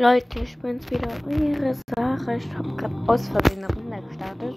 Leute, ich bin's wieder, eure Sache. Ich hab grad aus Versehen eine Runde gestartet.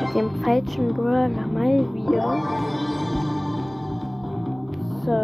Mit dem falschen Brawler mal wieder. So.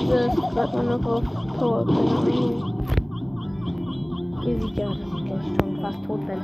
Dieses gerade mal noch auf Power. Ihr seht ja, dass ich gleich schon fast tot bin.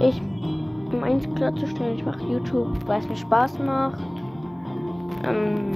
Ich um eins klarzustellen, ich mache YouTube, weil es mir Spaß macht. Ähm,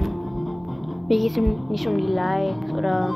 mir geht es nicht um die Likes oder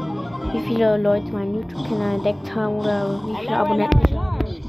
wie viele Leute meinen YouTube-Kanal entdeckt haben oder wie viele Abonnenten ich habe. Ich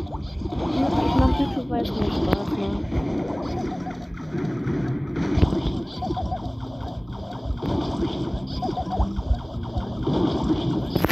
mache YouTube, weil es mir Spaß macht.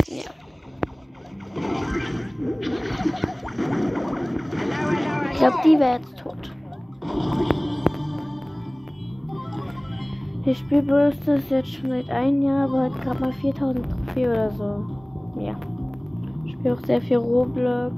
Ja. Ich glaube, die wäre jetzt tot. Ich spiele Brawl Stars jetzt schon seit einem Jahr, aber hat gerade mal 4000 Trophäe oder so. Ja. Ich spiele auch sehr viel Roblox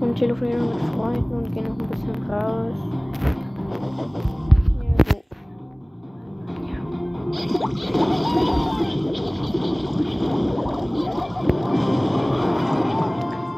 und telefoniere mit Freunden und gehe noch ein bisschen raus. Ja, so.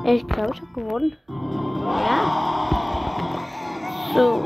Ja. Ich glaube, ich habe gewonnen. Ja. So.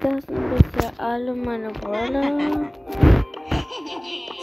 Das sind bisher alle meine Brawler.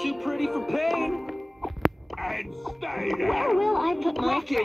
Too pretty for pain. And stay Where will I put my Rock feet?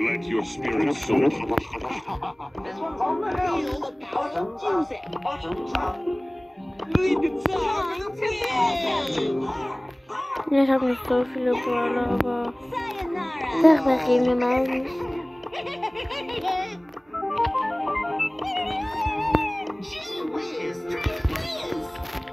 Let your spirit soar. This one's on the hill. Look out and use Ich habe nicht so viele Brawler, aber darüber reden wir mal nicht.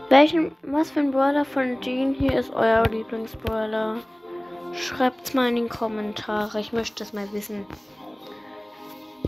Welchen, was für ein Brawler von Jean hier ist euer Lieblingsbrawler? Schreibt's mal in die Kommentare, ich möchte es mal wissen.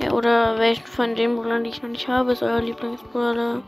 Ja, oder welchen von den Brawlern, die ich noch nicht habe, ist euer Lieblingsbrawler?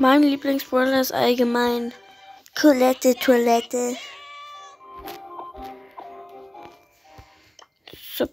Mein Lieblingsbrawler ist allgemein Colette Toilette. So.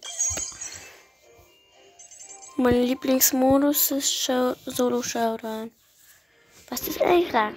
Mein Lieblingsmodus ist Show Solo Showdown. Was ist eurer?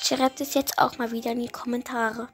Schreibt es jetzt auch mal wieder in die Kommentare.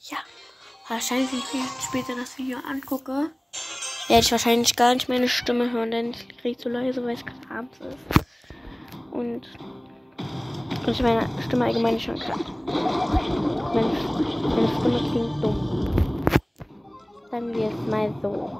Ja, wahrscheinlich, wenn ich später das Video angucke, werde ich wahrscheinlich gar nicht meine Stimme hören, denn ich rede so leise, weil es gerade abends ist. Und, ich meine Stimme allgemein nicht hören kann. Meine, meine Stimme klingt dumm. Sagen wir es mal so.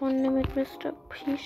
Eine Runde mit Mr. P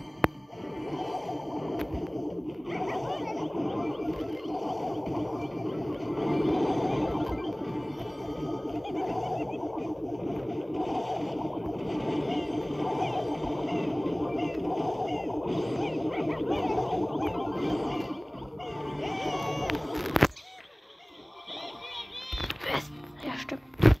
system.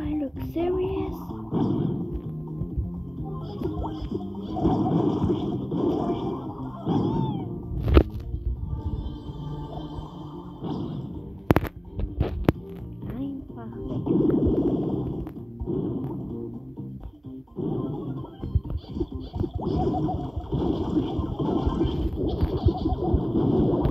I look serious?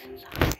sorry.